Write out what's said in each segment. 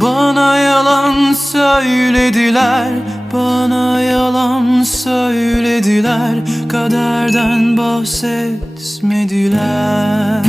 Bana yalan söylediler Bana yalan söylediler. Kaderden bahsetmediler.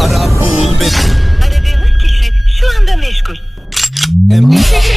Ara bul beni. Aradığınız kişi şu anda meşgul.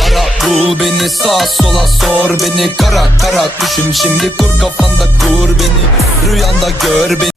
Ara, bul beni. Sağa sola sor beni. Kara kara düşün. Şimdi Kur kafanda kur beni. Rüyanda gör beni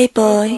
Hey boy.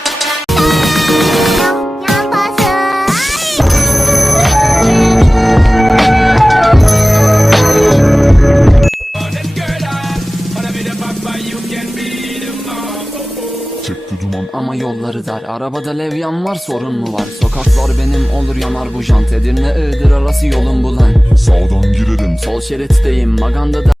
Çıktı duman. Ama yolları dar. Arabada levyan var sorun mu var? Sokaklar benim olur yanar bu jant. Edirne Iğdır arası yolun bulan Sağdan girelim Sol şeritteyim Maganda da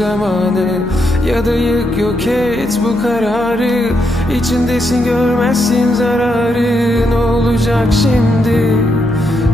zamanı Ya da yık yok et bu kararı. İçindesin görmezsin zararı. Ne olacak şimdi?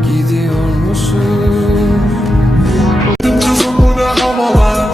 Gidiyor musun? Kızım bu ne havalar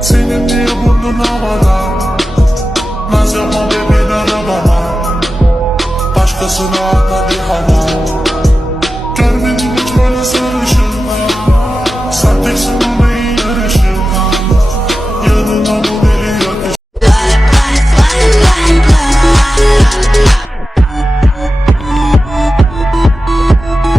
Senin niye burnun havada. Naz yapma bebeğin arabama Başkasına atma bir hava. Görmedim hiç böyle sarışın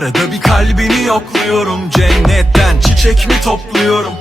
Arada bir kalbini yokluyorum Cennetten çiçek mi topluyorum?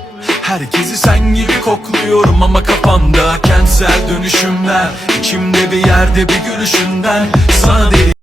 Herkesi sen gibi kokluyorum Ama kafamda kentsel dönüşümler İçimde bir yerde bir gülüşünden Sana deli